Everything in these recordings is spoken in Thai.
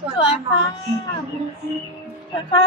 สวยค่ะสวยค่ะ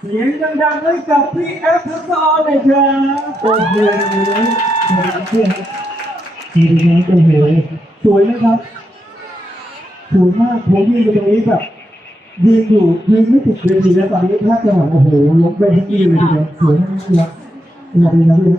เสียงดังๆให้กับพี่แอฟทัศออนเลยครับโอ้โหดีนะโอ้โหสวยนะครับสวยมากผมยืนอยู่ตรงนี้แบบยืนอยู่ยืนไม่ติดเวทีแล้วตอนนี้ถ้าจะแบบโอ้โหล้มไปทั้งยืนเลยทีเดียวสวยมากครับอยากดีนะพี่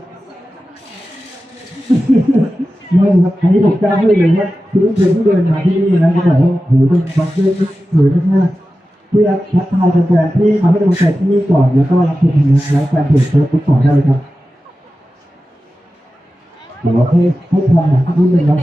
ไม่ครับอันนี้ผมกล้าพูดเลยว่าคือเพื่อนที่เดินมาที่นี่นะเขาบอกว่าโอ้โหเป็นบัคเกอร์ที่สวยมากๆเพื่อทักทายแฟนๆที่มาให้กำลังใจที่นี่ก่อนแล้วก็รับชมงานไลฟ์แฟนเพจเฟซบุ๊กก่อนได้เลยครับเดี๋ยวให้ให้ทำหนังสักนิดนึงนะ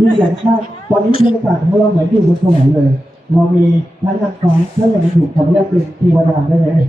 นี่ใหญ่มากตอนนี้บรรยากาศของเราเหมือนอยู่บนสวรรค์เลยเรามีทั้งนางฟ้าถ้าอย่างนี้ถูกขออนุญาตเป็นเทวดาได้ไหมอ่า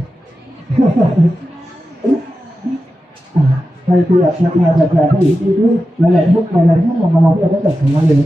ใครคือแบบทักทาแฟนๆที่อยู่ที่ด้วยหลายๆทุกหลายๆท่านมารอที่เราได้จัดของเราเลย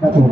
ครับผม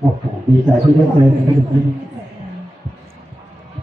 โอ้โหดีใจที่ได้เจอกันอีกที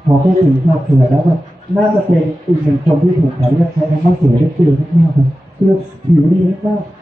พอพูดถึงครอบครัวแล้วแบบน่าจะเป็นอีกหนึ่งคนที่ถูกขอเรียกใช้คำว่าสวยได้เจอมากๆเลยคือผิวดีมากๆ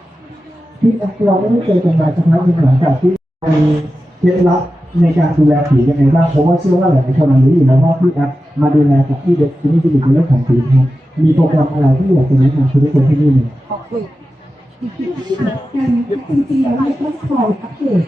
ที่เราไม่ได้เจอกันมาสักพักหนึ่งหลังจากที่มีเคล็ดลับในการดูแลผิวยังไงบ้างเพราะว่าเชื่อว่าหลายคนรู้อยู่แล้วว่าพี่แอฟมาดูแลกับพี่เด็กที่นี่จะเป็นเรื่องของผิวนะครับมีโปรแกรมอะไรที่อยากจะแนะนำคุณทุกคนที่นี่ไหมการจริงๆแล้วเราต้องคอยอัปเดต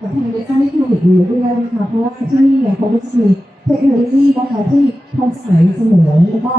กับทางเว็บไซต์ที่อยู่เรื่อยนะคะเพราะว่าที่นี่เนี่ยเขาก็จะมีเทคโนโลยีนะคะที่ทันสมัยเสมอแล้วก็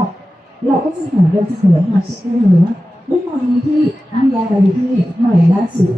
เราก็จะหากันเสมอค่ะเสมอว่า ด้วยความที่อันยาอะไรที่หม่วยล่าสุด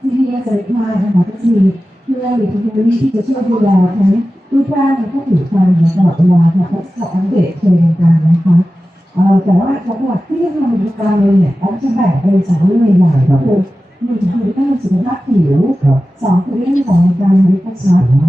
ที่นี่จะมากนะคะก็จะมีเครื่องหรือเทคโนโลยีที่จะช่วยดูแลทั้งรูปร่างแล้วก็ผิวพรรณตลอดเวลาค่ะก็จะอัปเดตเทรนด์กันนะคะเอ่อแต่ว่าหลักๆที่ทำกิจกรรมเลยเนี่ยเราจะแบ่งเป็นสามเรื่องใหญ่ก็คือหนึ่งคือเรื่องสุขภาพผิวสองคือเรื่องของการบริการชัดนะ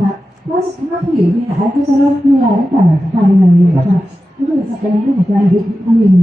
คะเพราะสุขภาพผิวเนี่ยแอปก็จะเริ่มดูแลตั้งแต่ภายในเลยนะคะก็คือจะเป็นเรื่องของการดิบวิตามิน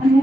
อันนี้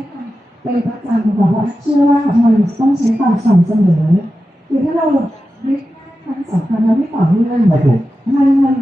เป็นประอาจำค่ะเพราเชื่อว่ามันต้องใช้ความสม่ำเสมอคือถ้าเราดิบครั้งสองครั้งแล้วไม่ต่อเนื่องครับผมมันมัน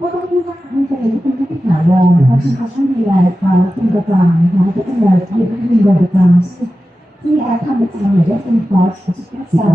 ก็ต้องพูดว่ามันเป็นเป็นที่ถาวรเพราะฉะนั้นเขาต้องดูแลเขาเป็นประจำนะคะก็ต้องดูแลเขาเป็นที่ดูแลประจำที่แอร์ทำประจำเนี่ยก็เป็นคอร์สสุขภาพสา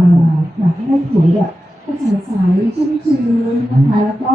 อยากให้ผิวแบบกระจ่างใสชุ่มชื้นนะคะแล้วก็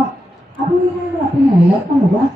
เอาพูดง่ายๆเวลาไปไหนแล้วต้องบอกว่า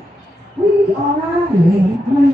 เฮ้ยมีออร่าหรืออะไรเงี้ยมัน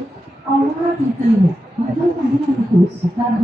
ออร่าจริงๆเนี่ยมันต้องการให้มันผิว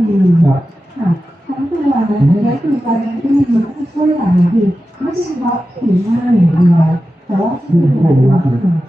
สุขภาพดีครับค่ะทั้งตัวนะและคือการที่มันก็จะช่วยอย่างหนึ่งคือไม่ใช่เฉพาะผิวหน้าอย่างเดียวแต่ว่าผิวหน้า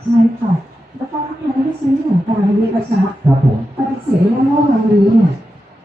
ใช่ค่ะแล้วก็ถ้าเราไม่ได้ใช้เรื่องของการเรียกระชับครับผมปฏิเสธไม่ได้ว่าวันนี้เนี่ย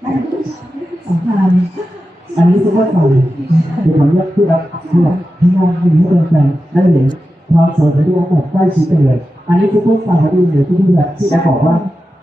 การที่กระชับไม่ได้สำคัญอันนี้คือว่าเราเดี๋ยวผมเรียกพี่แอฟเพื่อที่น้องให้ให้แฟนได้เห็นความสวยของพี่แอฟแบบใกล้ชิดกันเลย อันนี้คือพวกสาวดีเลยที่พี่แอฟที่แอบอกว่า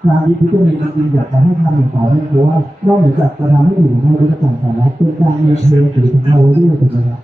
การมีวิตามินจริงๆอยากจะให้ทำอย่างต่อเนื่องเพราะว่านอกเหนือจากจะทำให้ผิวของเราดูกระจ่างใสแล้วเป็นการมีเทรนผิวของเราด้วยถูกไหมครับ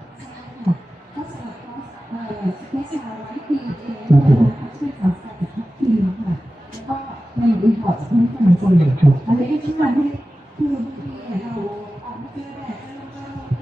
ก็สำหรับเอ่อแค่ชาวไร้ครีมเองครับผมช่วยสารสกัดจากครีมค่ะแล้วก็ในรีพอร์ตให้ทางคนอันนี้ก็ช่วยให้คือบางทีเนี่ยเราออกมาเจอแดดแล้วก็ภาวะอย่า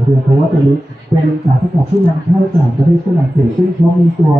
องที่สุดเลยคือเพราะว่าตัวนี้เป็นสารสกัดที่นำเข้าจากประเทศฝรั่งเศสซึ่งเขามีตัว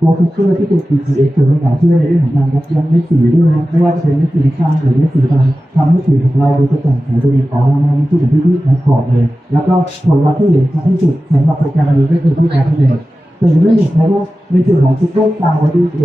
ตัวฟิกเกอร์ที่เป็น PGX ตัวนี้ช่วยในเรื่องของการยับยั้งเม็ดสีด้วยนะไม่ว่าจะเป็นเม็ดสีฟ้างหรือเม็ดสีดำทำให้ผิวของเราดูกระจ่างใสดูดีของเราม่ที่ถึงที่ที่แอปบอกเลย แล้วก็ผลลัพธ์ที่เห็นชัดที่สุดสำหรับโปรแกรมนี้ก็คือที่แอปเลยแต่ยังไม่เห็นเพราะว่าในส่วนของซุปเปอร์ตาร์วันดีเอ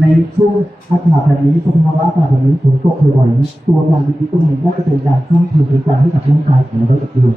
ในช่วงอากาศแบบนี้สภาวะอากาศแบบนี้ฝนตกบ่อยๆตัวการวิตามินก็จะเป็นการสร้างภูมิคุ้มกันให้กับร่างกายของเราได้อีกด้วย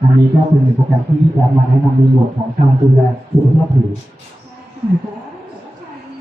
อันนี้ก็เป็นหนึ่งโปรแกรมที่พี่แอมมาแนะนำในหมวดของการดูแลสุขภาพผิวค่ะแต่ว่าถ้าเกิดว่าใครมี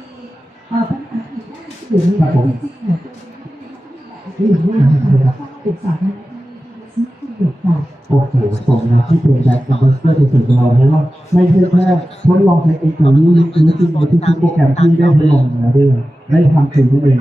เอ่อปัญหาผิวหน้าอื่นเนี่ยครับผมจริงๆเนี่ยตัวนี้มันก็มีหลายผิวหน้าค่ะแล้วก็ปรึกษาทางที่มีที่มีค่ะโอ้โหสมนะที่เป็นแบ็คแอมบาสเตอร์ที่สุดของเราเพราะว่าไม่ใช่แค่ทดลองใช้เองแต่รู้รู้จริงในทุกๆโปรแกรมที่ได้ทดลองมาด้วยได้ทำถึงตัวเอง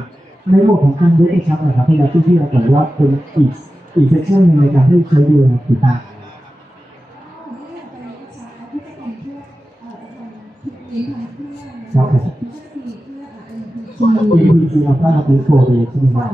ในหมวดของการยกกระชับนะครับที่เราที่ที่เราบอกว่าเป็นอีกอีกเซสชั่นหนึงในการที่ใช้ดูแลผิวหน้า ครับผม EPG อัลตร้าบูโฟเดย์ใช่ไหมครับ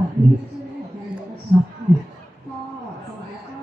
ชับค่ะก็สมัยก็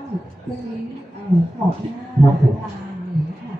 จะเน้เออกรอบหน้าตรงกลางอะไรอย่างเงี้ยค่ะ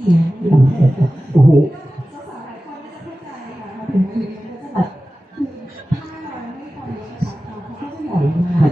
เหนียวเหนียวโอ้โหสาวหลายคนไม่จะเข้าใจค่ะถึงมันก็จะแบบผ้าเราไม่คอยกระชับเขาเขาจะใหญ่มา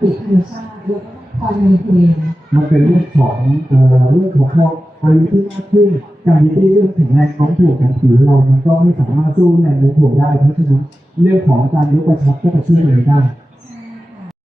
ติดธรรมชาติแล้วก็ต้องคอยมีเพลงมันเป็นเรื่องของเอ่อเรื่องของพ ออายุที่มากขึ้นการที่เรื่องถึงแรงโน้มถ่วงของผิวเรามันก็ไม่สามารถสู้แรงโน้มถ่วงได้เพราะฉะนั้นเรื่องของการยกกระชับก็จะช่วยเลยได้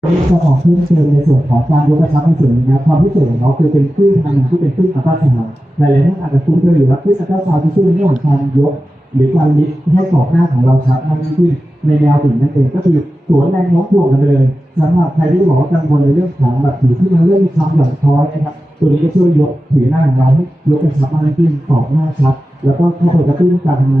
วันนี้จะขอเพิ่มเติมในส่วนของการยกกระชับในส่วนนี้นะความพิเศษของเราคือเป็นคลื่นทางงานที่เป็นคลื่นอัลตราซาวหลายๆท่านอาจจะคุ้นเคยอยู่ว่าคลื่นอัลตราซาวด์จะช่วยในเรื่องของการยก หรือการลิฟต์ให้กรอบหน้าของเราชัดมากขึ้นในแนวดิ่งนั่นเองก็คือสวนแรงโน้มถ่วงกันไปเลยสำหรับใครที่บอกว่ากังวลในเรื่องของแบบผิวที่มันเริ่มมีความหย่อนคล้อยนะครับ ตัวนี้ก็ช่วยยกผิวหน้าของเราให้ยกกระชับมากยิ่งขึ้นกรอบหน้าชัด แล้วก็เข้าไปกระตุ้นการทำงา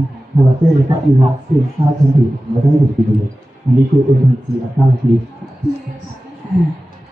นของคอลลาเจนและก็อีล็อกซินค่าชั้นผิวของเราได้อย่างดีเลยอันนี้คือ MPC อัลตราลิฟที่กระชับตั้งแต่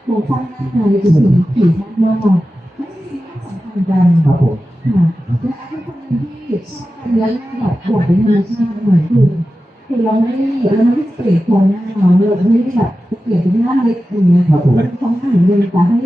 โครงสร้างหน้าในจนถึงผิวด้านนอกไม่ได้มีความสัมพันธ์กันครับผมค่ะและแอปเป็นคนหนึ่งที่ชอบการเนื้อหน้าแบบหวานธรรมชาติหน่อยคือคือเราไม่ได้เราไม่ได้เปลี่ยนโครงหน้าเราเราไม่ได้แบบเปลี่ยนเป็นหน้าเล็กอย่างเงี้ยครับผมเป็นโครงหน้าเหมือนเดิมแต่ให้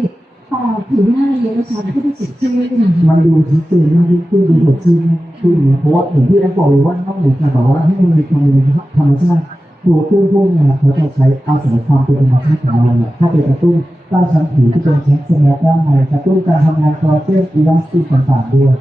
พอผิวหน้าเยอะแล้วชัดก็จะสดชื่นขึ้นมามันดูชัดเจนมากยิ่งขึ้นดูสดชื่นมากขึ้นเนี่ยเพราะว่าอย่างที่แอปบอกเลยว่านอกเหนือจากแบบว่าให้มันมีความเป็นธรรมชาติตัวเครื่องพวกเนี้เขาจะใช้อาศัยความเป็นธรรมชาติของเราเนี่ยเข้าไปกระตุ้นใต้ชั้นผิวที่เป็นชั้นสแมกด้านในกระตุ้นการทำงานคอลลาเจนอีลาสติกต่างๆด้วย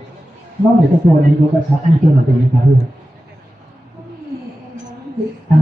นอกเหนือจากตัวนี้ยกกระชับมีตัวไหนเป็นไหมครับพี่ก็มีเอ็นโรลิสอ่า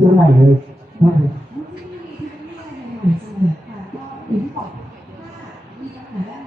ตัวใหม่เลยครับผมที่มีเทคโนโลยี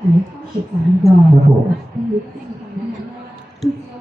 าด้านไหนก็ปรึกษาก่อนครับผมอันนี้ก็จะมีคำแนะนำว่า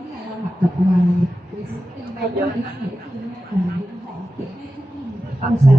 เนี่ยเราหลับกับอะไรโดยเฉพาเป็นแบบว่าที่เนี่ยก็คือของของเก็บให้ทุกคนเอาใส่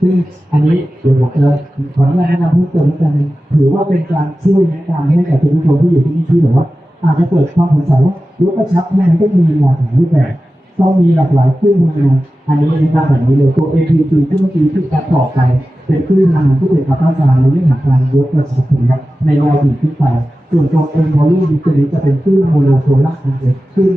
ซึ่งอันนี้เดี๋ยวผมจะขออนุญาตแนะนำเพิ่มเติมแล้วกันถือว่าเป็นการช่วยแนะนำให้กับทุกผู้ชมที่อยู่ที่นี่ที่แบบว่าอาจจะเกิดความสงสัยว่ายกกระชับแม่ก็มีหลากหลายรูปแบบต้องมีหลากหลายคลื่นทำงานอันนี้นะครับแบบนี้เลยตัว APG ที่เมื่อกี้ที่แอปบอกไป เป็นคลื่นทำงานที่เป็นอัลตราซาวด์ในเรื่องของการยกกระชับนะครับในแนวดิ่งขึ้นไปส่วนตัว M volume ดิสนี้จะเป็นคลื่นโมโนโพล่าร์นะครับคลื่น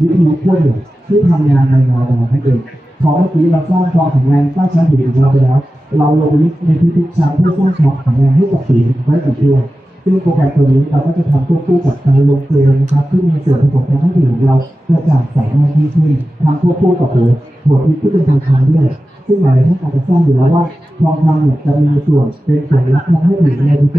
วิทยุขั้วเดียวที่ทำงานในแนวดิ่งนั่นเองพอเมื่อกี้เราสร้างความแข็งแรงสร้างชั้นผิวของเราไปแล้ว เราลงลึกในทุกๆชั้นเพื่อสร้างความแข็งแรงให้กับผิวไว้อีกด้วยซึ่งโปรแกรมตัวนี้เราก็จะทำควบคู่กับการลงเกลือนะครับที่มีส่วนผสมทำให้ผิวของเรากระจ่างใสมากยิ่งขึ้นทำควบคู่กับตัวหัวทิพย์ที่เป็นทองคำด้วย ซึ่งหลายท่านอาจจะทราบอยู่แล้วว่าทองคำเนี่ยจะมีส่วนเป็นส่วนรับทำให้ผิวเราดูกร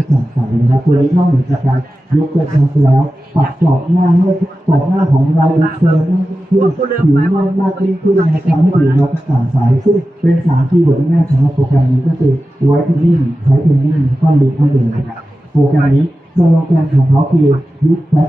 ะจ่างใสนะครับตัวนี้นอกเหนือจากการยกกระชับแล้วปรับกรอบหน้าให้กรอบหน้าของเราดูเฟิร์มมากยิ่งขึ้นผิวมากยิ่งขึ้นนะครับทำให้ผิวเรากระจ่างใสซึ่งเป็นสามคีย์เวิร์ดแน่ๆสำหรับโปรแกรมนี้ก็คือ whitening tightening ก็ลิฟนั่นเองนะครับโปรแกรมนี้สโลแกนของเขาคือยุคแพท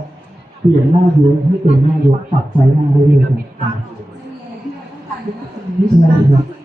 เปลี่ยนหน้าย้วยให้เป็นหน้ายกปรับไซส์หน้าได้เลยครับจะมีอะไรที่เราต้องการมากกว่านี้ใช่ไหมคะ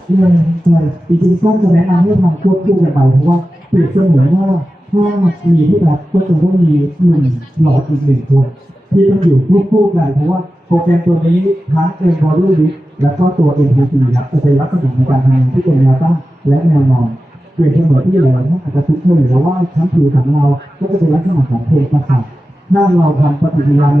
ใช่ใช่จริงๆก็จะแนะนำให้ทำควบคู่กันไปเพราะว่าเปรียบเสมือนว่าถ้ามีผู้รับก็จะต้องมีหนึ่งหลอดอีกหนึ่งคนที่ต้องอยู่ควบคู่กันเพราะว่าโปรแกรมตัวนี้ทั้งเอ็นบอลลูนแล้วก็ตัว MPC ครับจะเป็นลักษณะในการทำงานที่เป็นแนวตั้งและแนวนอนเปรียบเสมือนที่หลายๆท่านอาจจะคุ้นเคยอยู่แล้วว่าชั้นผิวของเราก็จะเป็นลักษณะของเพลงประสาทถ้าเราทำปฏิกิริยาใน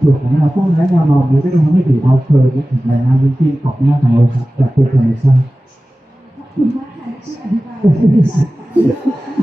ส่วนของแนวตั้งและแนวนอนมันก็จะทำให้ผิวเราเคยและแข็งแรงมากยิ่งขึ้นกรอหน้าของเราครับจากตัวธรรมชาติ ช่วยอธิบาย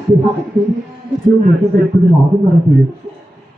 คือเขานคือเหมือนจะเป็นคุณหมอขึ้นมาทันที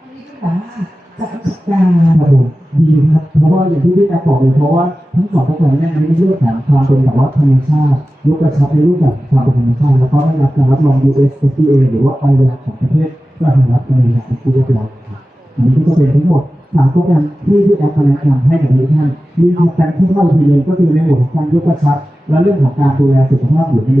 อันนี้ก็แบบว่าจากประสบการณ์ครับผมดีครับเพราะว่าอย่างที่พี่แอฟบอกเลยเพราะว่าทั้งสองตัวเนี่ยในเรื่องของความเป็นแบบว่าธรรมชาติยกกระชับในรูปแบบความเป็นธรรมชาติแล้วก็ได้รับการรับรอง US FDA หรือว่าไอเวลของประเทศสหรัฐอเมริกาเป็นที่เรียบร้อยครับอันนี้ก็จะเป็นทั้งหมด สามโปรแกรมที่พี่แอฟมาแนะนำให้กับทุกท่านมีโปรแกรมที่เข้าทีเดียวก็คือในหมวดของการยกกระชับ และเรื่องของการดูแลสุขภาพอยู่นั่นเ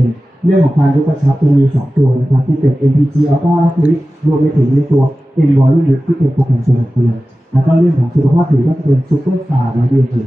องเรื่องของการยกกระชับจะมี 2 ตัวนะครับที่เป็น MPG Ultra Lift รวมไปถึงในตัว M Volume Lift ที่เป็นโปรแกรมตัวหลักเลยแล้วก็เรื่องของสุขภาพผิวก็จะเป็น Super Star และ d ดี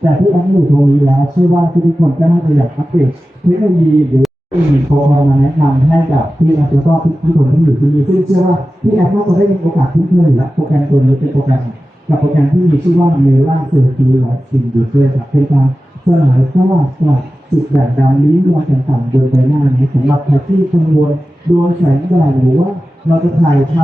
แต่ที่แอปอยู่ตรงนี้แล้วเชื่อว่าทุกคนก็น่าจะอยากอัปเดตเทคโนโลยีหรือ มีโปรแกรมมาแนะนำให้กับพี่แอปแล้วก็ทุกคนที่อยู่ที่นี่ซึ่งเชื่อว่าพี่แอปน่าจะได้มีโอกาสคุ้นเคยอยู่แล้วโปรแกรมตัวนี้เป็นโปรแกรมกับโปรแกรมที่มีชื่อว่า Mela c e r c u l a r Skin Booster ครับเป็นการสลายซากกลับจุดแดดดำลิ้นรอยต่างๆบนใบหน้านี้สำหรับใครที่กังวลดวงแสงแดดหรือว่าเราจะถ่ายท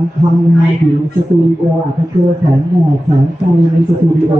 ำทำงานอยู่ในสตูดิโออาจจะเจอแสงแดดแสงไฟในสตูดิโอ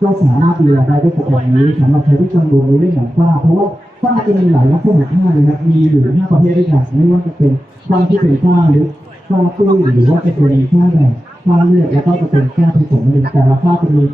ก็สามารถดูแลได้ด้วยโปรแกรมนี้สำหรับใครที่กังวลในเรื่องของฝ้าเพราะว่า ฝ้าจะมีหลายลักษณะฝ้าเลยครับ มีอยู่ห้าประเภทด้วยกันไม่ว่าจะเป็นฝ้าที่เป็นฝ้าลึกฝ้าตื้หรือว่าจะเป็นฝ้าแบบฝ้าเลือดแล้วก็จะเป็นฝ้าผสมเลยแต่ละฝ้าจะมี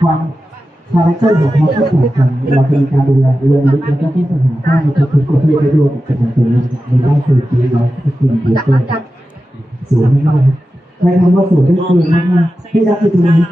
ความคาแรคเตอร์ของเขาที่ต่างกันเราจะมีการดูแลรวมลึกแล้วก็ที่ปัญหาฝ้าในทุกๆประเภทได้ด้วยกันตัวนี้ในด้านสื่อที่เราที่คุณดูด้วยสวยมากใช้คำว่าสวยได้สวยมากๆที่รักคือตรงนี้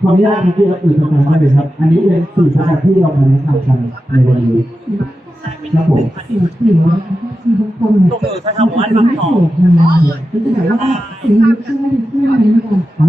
ขออนุญาตที่เราอื่นประการได้เลยครับ อันนี้เป็นสี่สกัดที่เรามาแนะนำกันในวันนี้ ครับผมสีผิวนะคะสีบางคนเนี่ยลูกเออถ้าทำว่ามันทำไม่ต่อโผล่มามันจะแบบว่าสีมันขึ้นมาขึ้นมาเลยค่ะอ่า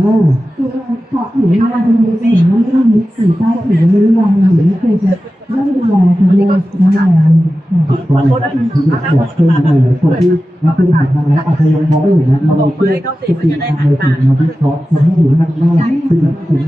คือเราเกาะผิวหน้าเราจะมีสีว่าไม่ต้องมีสีใต้ผิวไม่รู้ยังหรือไม่เคยจะเริ่มดูแลตัวเองนั่นแหละค่ะถูกต้องเลยครับที่แบบเพิ่มมาเลยคนที่รับเป็นผ่านทางแล้วอาจจะยังมองไม่เห็นนะเรามีเครื่องสกินทางเลยถึงมาวิเคราะห์ทำให้ผิวหน้าได้ซึ่งถึง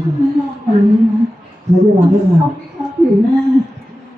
ใช้เวลาไม่นานผิวหน้าใ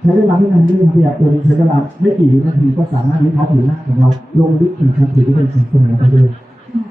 ช้เวลาไม่นานด้วยนะพี่อยากตัวนี้ใช้เวลาไม่กี่วินาทีก็สามารถวิเคราะห์ผิวหน้าของเราลงลึกถึงชั้นผิวที่เป็นชั้นเสมอไปเลย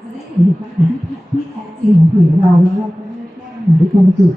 จะได้เห็นปัญหาที่แท้จริงของผิวเราแล้วเราก็ได้แก้ปัญหาที่ตรงจุด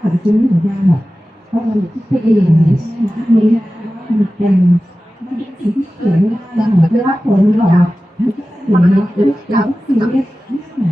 อาจจะไม่เหมือนกันแบบเพราะเราคิดไปเองอย่างนี้ใช่ไหมคะอันนี้นะมันเป็นมันเป็นสิ่งที่เกิดไม่ได้เราเหมือนกับว่าผลหรอกอย่างนี้เราสิ่งที่ไม่หนา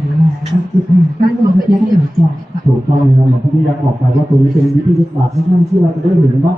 มาจุดหนาที่เราไม่ได้หายใจถูกต้องเลยครับหมอที่ยักบอกไปว่าตัวนี้เป็นวิธีศึกษาที่ท่านที่เราจะได้เห็นว่า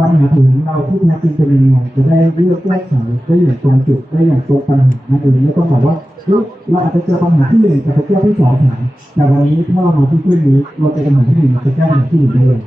ปัญหาถึงเราที่แท้จริงเป็นยังไงจะได้เลือกแก้ไขได้อย่างตรงจุดได้อย่างตรงปัญหานั่นเองไม่ต้องบอกว่าเฮ้ยเราอาจจะเจอปัญหาที่หนึ่งแต่ไปแก้ที่สองหายแต่วันนี้ถ้าเรามาที่ขึ้นนี้เราเจอปัญหาที่หนึ่งเราจะแก้ปัญหาที่หนึ่งได้เลย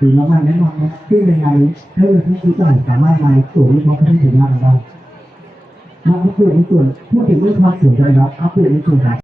ดีมากๆแนะนำนะซึ่งในงานนี้ให้เราที่รู้จักสามารถมาสู่วิเคราะห์ที่ถึงหน้าได้มาอัปเดตในส่วนพูดถึงเรื่องความสวยกันครับอัปเดตในส่วนครับ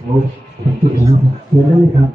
โอ้สุดแล้วครับเชิญได้เลยครับ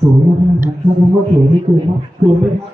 สวยมากครับถ้าคำว่าสวยไม่เกินว่าสวยไหมครับ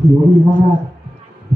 ผิวดีมาก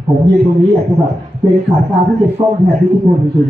ผมยืนตรงนี้อยากจะแบบเป็นสายตาที่เป็นกล้องแทนทุกคนจริง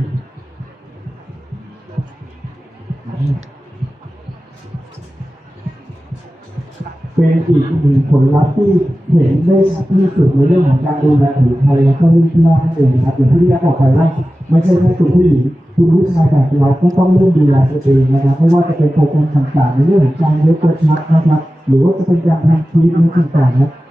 เป็นอีกหนึ่งผลลัพธ์ที่เห็นได้ชัดที่สุดในเรื่องของการดูแลผิวไทยแล้วก็เรื่องที่ว่านั่นเองนะครับอย่างที่พี่ยักบอกไปว่าไม่ใช่แค่คุณผู้หญิง คุณผู้ชายแบบเราก็ต้องเริ่มดูแลตัวเองนะครับไม่ว่าจะเป็นโปรแกรมต่างๆในเรื่องของการยกกระชับนะครับ หรือว่าจะเป็นการทำคลิปต่างๆนะ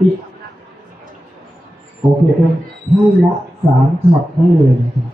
อีกโอเคเป็นให้ละสามช็อตได้เลยนะครับ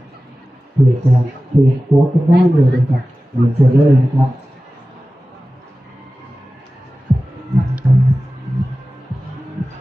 เพื่อจะเปลี่ยนโค้ดกันได้เลยนะครับเรียนเชิญได้เลยนะครับ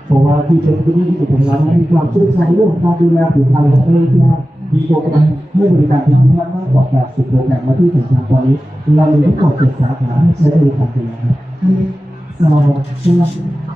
เพราะว่าที่เป็นที่นี่ที่ผมรับมีความเชี่ยวชาญเรื่องของการดูแลผิวพรรณและเองที่ มีโปรแกรมให้บริการที่มากมากกว่า80โปรแกรมมาที่สำคัญตอนนี้ เรามีทั้งหมด7สาขาให้ใช้บริการกันแล้วครับเราเชื่อ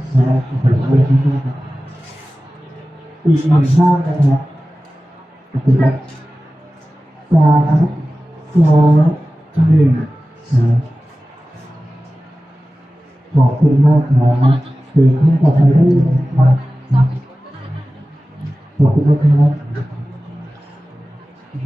แชร์ขอบคุณที่นี่ครับอีกหนึ่งท่านนะครับขอบคุณครับสามสองหนึ่งครับขอบคุณมากครับเชิญท่านต่อไปได้เลยนะครับขอบคุณนะครับ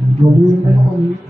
วันนี้ไม่ต้อง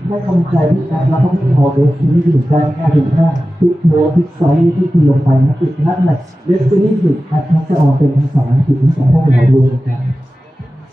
ให้กำลังใจที่การรับพอเดสตินีถึงใจแค่ถึงแค่ทุกโพสทุกไซต์ที่คุณลงไปนะติดนั่นแหละเดสตินีถึงแอดทักจะออกเป็นภาษาอังกฤษของพวกเราด้วยนะครับ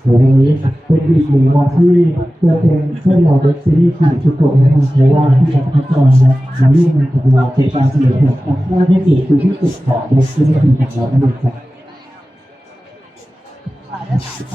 เดี๋ยววันนี้เป็นอีกหนึ่งวันที่เพื่อเป็นเพื่อนเราเดสตินีที่ชุดโกะนะครับเพราะว่าที่แอดทักจะออกนะมาเรียกมันกับเราเป็นการเฉลิมฉลองจากหน้าที่สี่คือที่สุดของเดสตินีของเรานั่นเองครั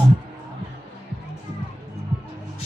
บ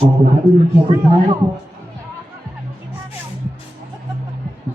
ออกหลายปีพอสุดท้ายแล้วครับ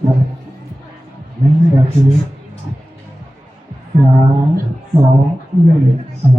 ครับนั่นแบบนี้สามสองหนึ่งอะไร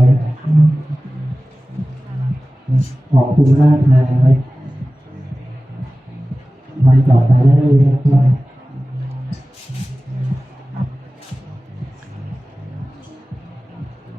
ขอบคุณมากนะครับมันต่อไปได้เลยนะครับ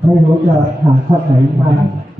ไม่รู้จะหาคำไหนมา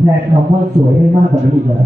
แทนคำว่าสวยได้มากกว่านี้อีกเหรอ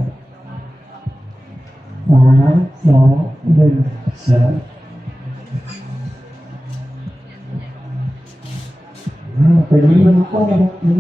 ามสองหนึ่งสามอ่าเป็นนี้นะครับก็นะครับนี่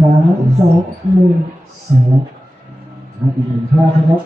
สามสองหนึ่งสามอ่าอีกหนึ่งท่านะครับ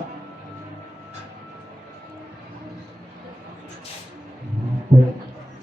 เป็น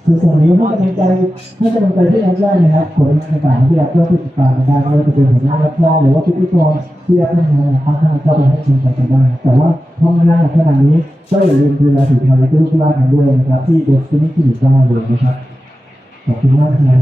คือส่วนนี้ให้กำลังใจให้กำลังใจที่แอปได้นะครับผลงานต่างๆที่แอปก็ติดตามกันได้ไม่ว่าจะเป็นผลงานละครหรือว่าทุกๆตอนที่แอปทำงานทำงานก็ไปให้กำลังใจกันได้แต่ว่าทำงานขนาดนี้ก็อย่าลืมดูแลผิวพรรณและรูปร่างกันด้วยนะครับ ที่เดสตินีคลินิกได้เลยนะครับขอบคุณมากครับ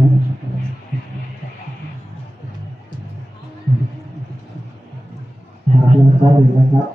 หาเรื่องได้เลยนะครับ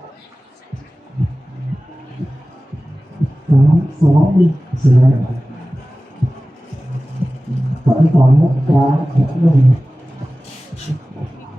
สองสองหนึ่งเสียง ขอที่สองนะครับหนึ่ง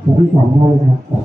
ขอที่สองได้เลยครับ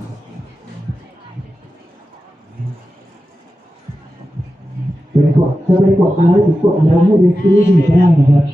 เป็นกดจะเป็นกดอะไรหรือกดอะไรให้เป็นซีรีส์ก็ได้นะครับ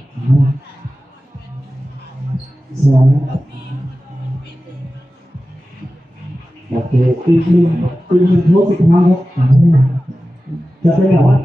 สองโอเคตีหนึ่งตีหนึ่งทบสุดท้าครับจะเป็นแบบว่า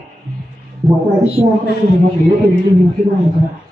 หัวใจที่แก้มได้เลยครับหรือว่าเป็นมือที่ได้ครับ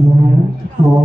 สอง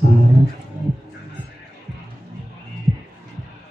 สาม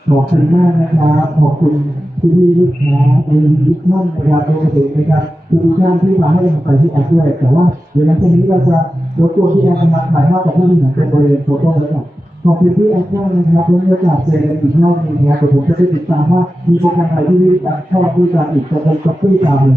ขอบคุณมากนะครับขอบคุณพี่พี่ลูกค้าในทุกท่านนะครับรวมไปถึงนะครับทุกท่านที่มาให้กำลังใจที่แอปด้วยแต่ว่าเดี๋ยวหลังจากนี้เราจะรบกวนที่แอปนะครับถ่ายภาพกับผู้บริหารเป็นบริเวณโฟโต้แล้วกันขอบคุณที่แอปมากนะครับแล้วมีโอกาสเจอกันอีกรอบนึงนะครับผมจะไปติดตามว่ามีโปรแกรมอะไรที่พี่ชอบด้วยกันอีกจะผมจะคุยตามเลย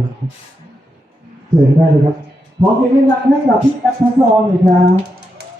เชิญได้เลยครับ ขอเสียงดังให้กับพี่แอปทัศออนเลยครับ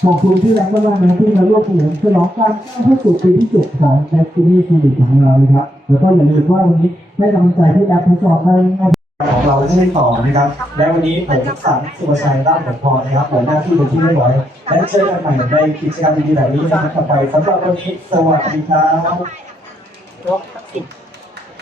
ขอบคุณที่แรงมากๆนะที่มาร่วมเฉลิมฉลองการก้าวเข้าสู่ปีที่เจ็ดของ Destiny Clinic ของเราเลยครับแล้วก็อย่าลืมว่าวันนี้ให้กำลังใจที่แอปทัศออนได้ง่ายของเราได้ต่อนะครับ และวันนี้ผมสันสุวชัยราชผลพรนะครับหัวหน้าที่เป็นที่เรียบร้อย และเจอกันใหม่ในกิจกรรมดีๆแบบนี้นะครับต่อไปสำหรับวันนี้สวัสดีครับ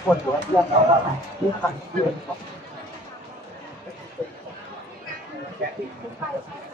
คนหัวเรื่องเราที่ขัน เพื่อ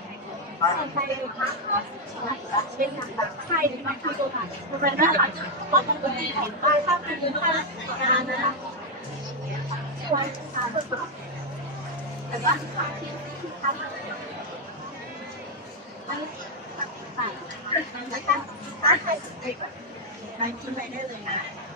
ท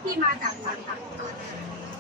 ี่มาจากสารต่าง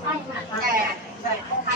ใช่ค่ะแต่แต่ใคร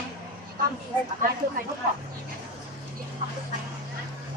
ต้องมีอะไรคือใครก็บอก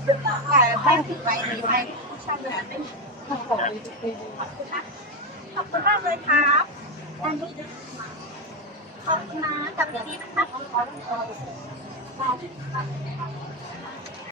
ขอบคุณนขอบคุณมากเลยครับอันนี้ขอบคุณนะกับดีนะครับ